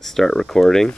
Start recording.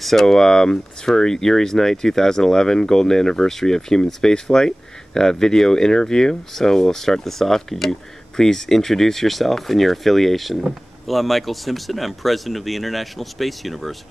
So um, it's for Yuri's Night 2011, golden anniversary of human spaceflight, uh, video interview. So we'll start this off. Could you please introduce yourself and your affiliation? Well, I'm Michael Simpson. I'm president of the International Space University.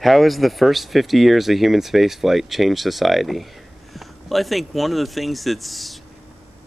How has the first 50 years of human spaceflight changed society? Well, I think one of the things that's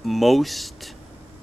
most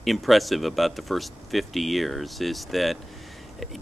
impressive about the first 50 years is that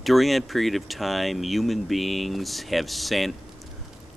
during that period of time, human beings have sent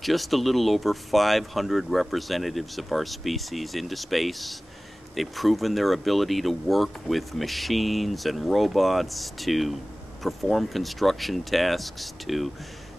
just a little over 500 representatives of our species into space. They've proven their ability to work with machines and robots, to perform construction tasks, to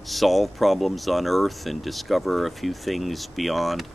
solve problems on Earth and discover a few things beyond.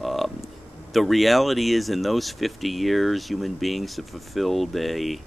Um, the reality is, in those 50 years, human beings have fulfilled a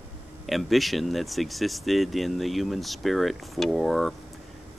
ambition that's existed in the human spirit for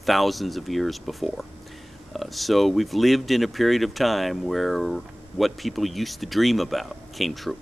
thousands of years before. Uh, so we've lived in a period of time where what people used to dream about came true.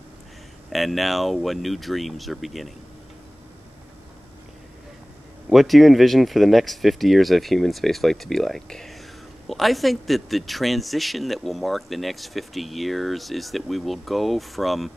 And now uh, new dreams are beginning. What do you envision for the next 50 years of human spaceflight to be like? Well, I think that the transition that will mark the next 50 years is that we will go from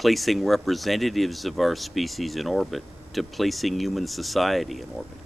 placing representatives of our species in orbit to placing human society in orbit.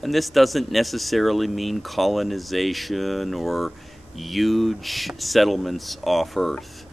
And this doesn't necessarily mean colonization or huge settlements off Earth.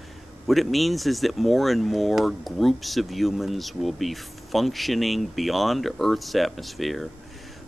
What it means is that more and more groups of humans will be functioning beyond Earth's atmosphere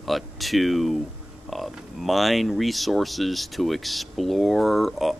uh, to uh, mine resources, to explore uh,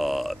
uh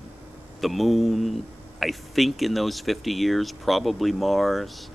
the moon, I think in those 50 years, probably Mars,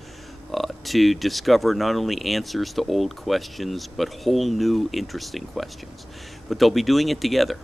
uh, to discover not only answers to old questions, but whole new interesting questions. But they'll be doing it together.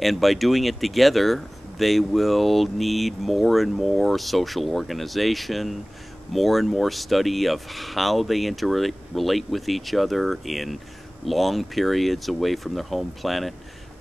And by doing it together, they will need more and more social organization, more and more study of how they interrelate with each other in long periods away from their home planet.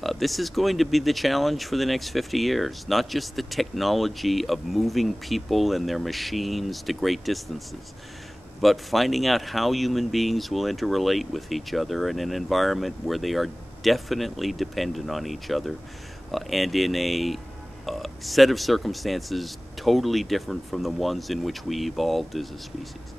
Uh, this is going to be the challenge for the next 50 years, not just the technology of moving people and their machines to great distances, but finding out how human beings will interrelate with each other in an environment where they are definitely dependent on each other uh, and in a uh, set of circumstances totally different from the ones in which we evolved as a species.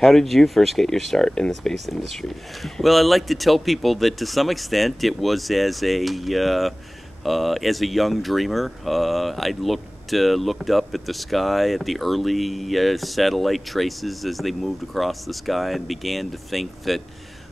How did you first get your start in the space industry? Well, I like to tell people that to some extent it was as a uh, uh, as a young dreamer. Uh, I looked uh, looked up at the sky at the early uh, satellite traces as they moved across the sky and began to think that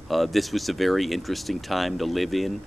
uh, this was a very interesting time to live in.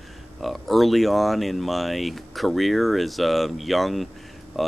early on in my career as a young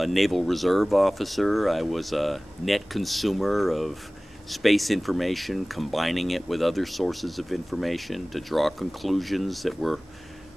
Naval Reserve officer, I was a net consumer of space information, combining it with other sources of information to draw conclusions that were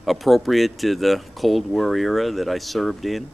appropriate to the Cold War era that I served in.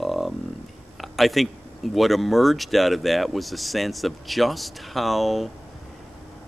Um, I think what emerged out of that was a sense of just how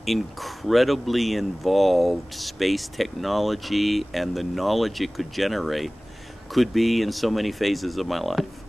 incredibly involved space technology and the knowledge it could generate could be in so many phases of my life.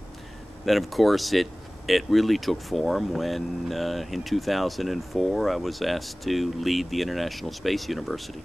Then, of course, it it really took form when uh, in 2004 I was asked to lead the International Space University.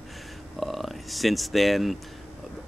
Uh, since then,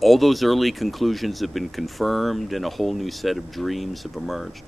all those early conclusions have been confirmed and a whole new set of dreams have emerged.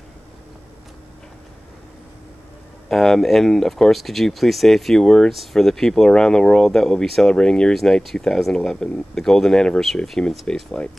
Um, and of course, could you please say a few words for the people around the world that will be celebrating Yuri's Night 2011, the golden anniversary of human spaceflight?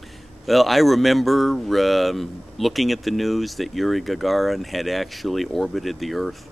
Well, I remember um, looking at the news that Yuri Gagarin had actually orbited the Earth,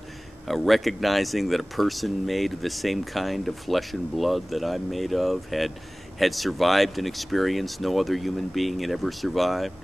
uh, recognizing that a person made of the same kind of flesh and blood that I'm made of had had survived an experience no other human being had ever survived.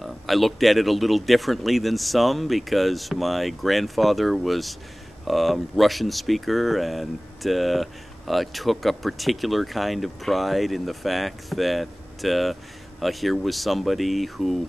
Uh, I looked at it a little differently than some because my grandfather was um, Russian speaker and uh, uh took a particular kind of pride in the fact that uh, here was somebody who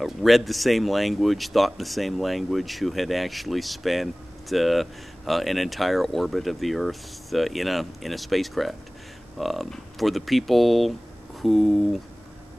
uh, read the same language, thought the same language, who had actually spent uh, uh an entire orbit of the Earth uh, in a in a spacecraft. Um, for the people who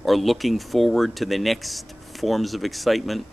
are looking forward to the next forms of excitement,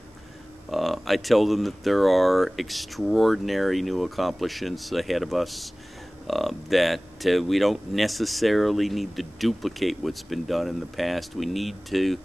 uh, I tell them that there are extraordinary new accomplishments ahead of us. Uh, that uh, we don't necessarily need to duplicate what's been done in the past. We need to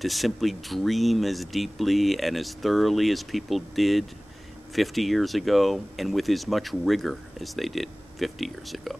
to simply dream as deeply and as thoroughly as people did 50 years ago and with as much rigor as they did 50 years ago.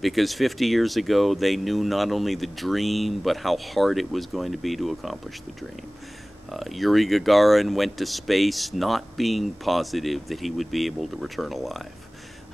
Because 50 years ago, they knew not only the dream, but how hard it was going to be to accomplish the dream. Uh, Yuri Gagarin went to space not being positive that he would be able to return alive.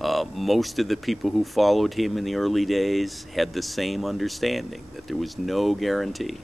Uh, most of the people who followed him in the early days had the same understanding that there was no guarantee.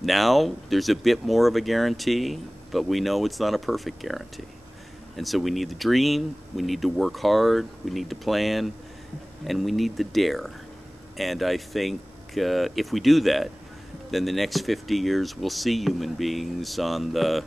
Now, there's a bit more of a guarantee, but we know it's not a perfect guarantee. And so we need the dream, we need to work hard, we need to plan, and we need the dare. And I think uh, if we do that, then the next 50 years we'll see human beings on the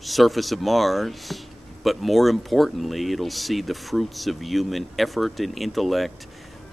surface of Mars, but more importantly, it'll see the fruits of human effort and intellect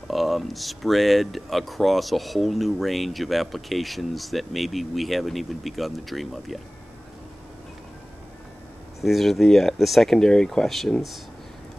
um, spread across a whole new range of applications that maybe we haven't even begun to dream of yet. These are the uh, the secondary questions.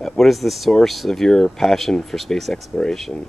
Uh, what is the source of your passion for space exploration?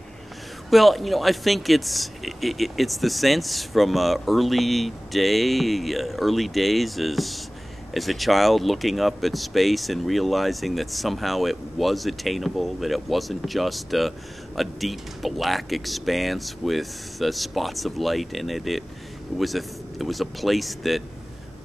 Well, you know, I think it's it, it's the sense from uh, early day, uh, early days as as a child looking up at space and realizing that somehow it was attainable, that it wasn't just a, a deep black expanse with uh, spots of light in it. It, it was a it was a place that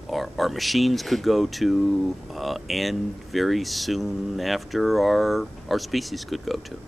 our, our machines could go to, uh, and very soon after our our species could go to,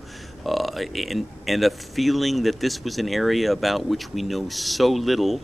uh, and and a feeling that this was an area about which we know so little.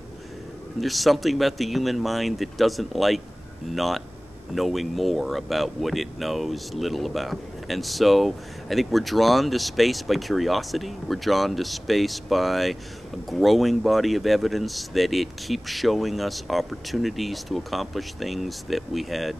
And there's something about the human mind that doesn't like not knowing more about what it knows little about. And so I think we're drawn to space by curiosity. We're drawn to space by a growing body of evidence that it keeps showing us opportunities to accomplish things that we had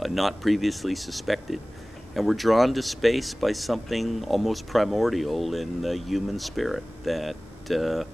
uh, not previously suspected. And we're drawn to space by something almost primordial in the human spirit that uh,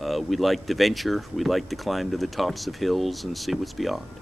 uh, we like to venture, we like to climb to the tops of hills and see what's beyond.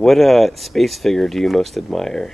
What uh, space figure do you most admire?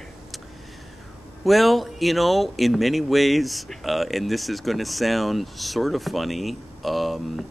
Well, you know, in many ways, uh, and this is going to sound sort of funny, um,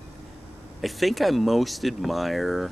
I think I most admire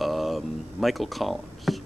um, Michael Collins,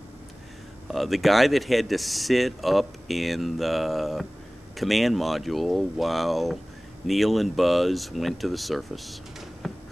uh, the guy that had to sit up in the command module while Neil and Buzz went to the surface,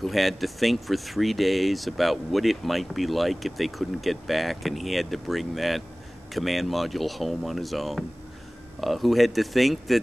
who had to think for three days about what it might be like if they couldn't get back, and he had to bring that command module home on his own uh, who had to think that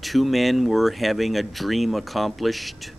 two men were having a dream accomplished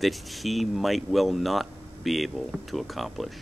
that he might well not be able to accomplish.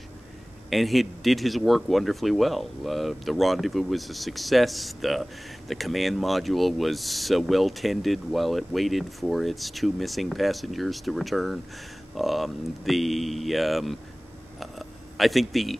And he did his work wonderfully well. Uh, the rendezvous was a success. The, the command module was uh, well tended while it waited for its two missing passengers to return. Um, the um, uh, I think the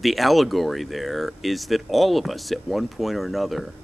the allegory there is that all of us, at one point or another,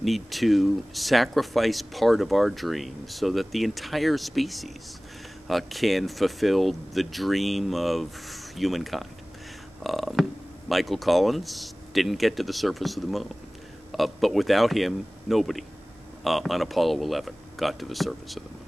need to sacrifice part of our dream so that the entire species uh, can fulfill the dream of humankind. Um, Michael Collins didn't get to the surface of the moon, uh, but without him, nobody uh, on Apollo 11 got to the surface of the moon.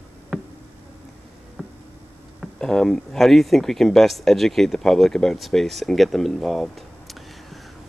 Um, how do you think we can best educate the public about space and get them involved?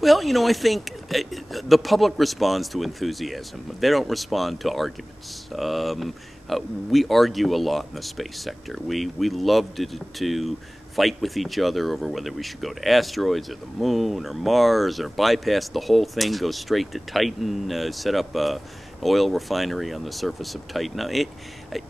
Well, you know, I think uh, the public responds to enthusiasm. They don't respond to arguments. Um, uh, we argue a lot in the space sector. We we love to to fight with each other over whether we should go to asteroids or the moon or Mars or bypass the whole thing, go straight to Titan, uh, set up a oil refinery on the surface of Titan. Now, it, I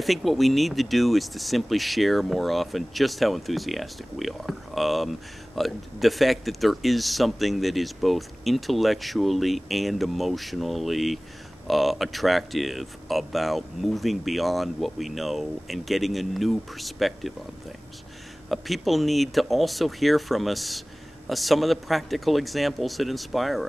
think what we need to do is to simply share more often just how enthusiastic we are. Um, uh, the fact that there is something that is both intellectually and emotionally uh, attractive about moving beyond what we know and getting a new perspective on things. Uh, people need to also hear from us uh, some of the practical examples that inspire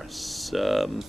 us. Um,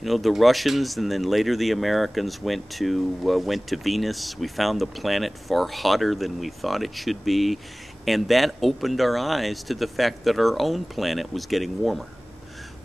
you know, the Russians and then later the Americans went to uh, went to Venus. We found the planet far hotter than we thought it should be, and that opened our eyes to the fact that our own planet was getting warmer.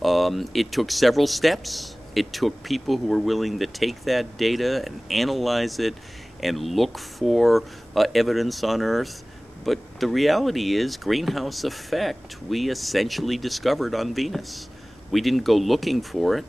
Um, it took several steps, It took people who were willing to take that data and analyze it and look for uh, evidence on Earth. But the reality is, greenhouse effect we essentially discovered on Venus. We didn't go looking for it.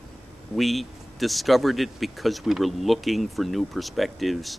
We discovered it because we were looking for new perspectives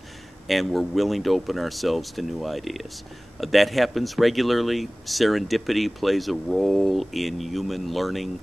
and were willing to open ourselves to new ideas. Uh, that happens regularly. Serendipity plays a role in human learning.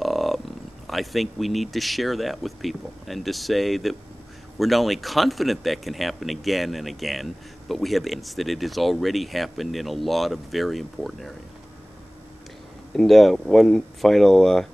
Um, I think we need to share that with people and to say that we're not only confident that can happen again and again, but we have evidence that it has already happened in a lot of very important areas. And uh, one final uh,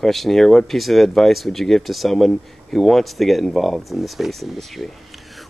question here. What piece of advice would you give to someone who wants to get involved in the space industry?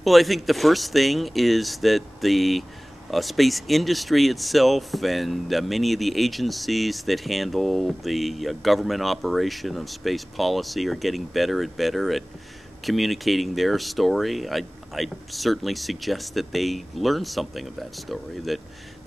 Well, I think the first thing is that the uh, space industry itself and uh, many of the agencies that handle the uh, government operation of space policy are getting better and better at communicating their story. I, I certainly suggest that they learn something of that story, that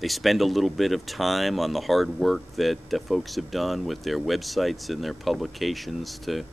they spend a little bit of time on the hard work that uh, folks have done with their websites and their publications to,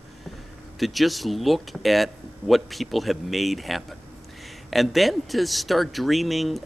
to just look at what people have made happen. And then to start dreaming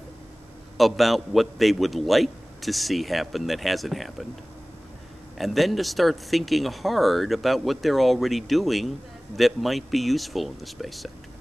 about what they would like to see happen that hasn't happened. And then to start thinking hard about what they're already doing that might be useful in the space sector.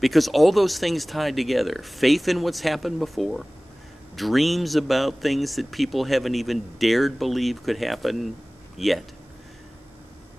Because all those things tied together faith in what's happened before, dreams about things that people haven't even dared believe could happen yet,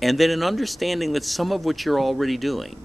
and then an understanding that some of what you're already doing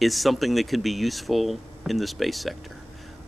is something that can be useful in the space sector.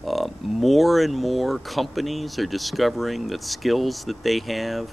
Uh, more and more companies are discovering that skills that they have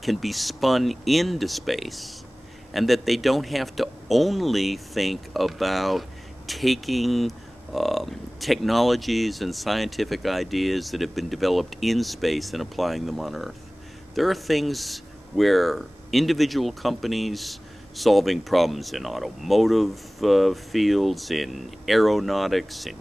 can be spun into space and that they don't have to only think about taking um, technologies and scientific ideas that have been developed in space and applying them on Earth. There are things where individual companies solving problems in automotive uh, fields, in aeronautics, in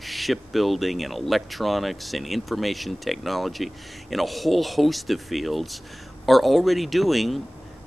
shipbuilding, in electronics, in information technology, in a whole host of fields, are already doing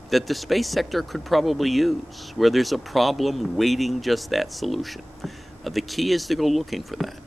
that the space sector could probably use, where there's a problem waiting just that solution. Uh, the key is to go looking for that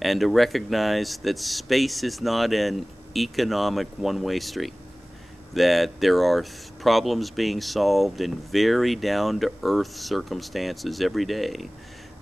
and to recognize that space is not an economic one way street, that there are th- problems being solved in very down to earth circumstances every day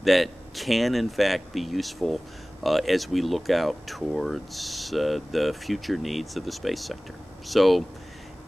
that can, in fact, be useful uh, as we look out towards uh, the future needs of the space sector. So,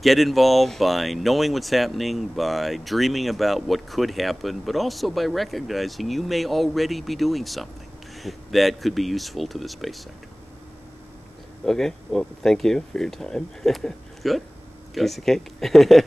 get involved by knowing what's happening, by dreaming about what could happen, but also by recognizing you may already be doing something hmm. that could be useful to the space sector. Okay, well, thank you for your time. Good? Good. Piece of cake.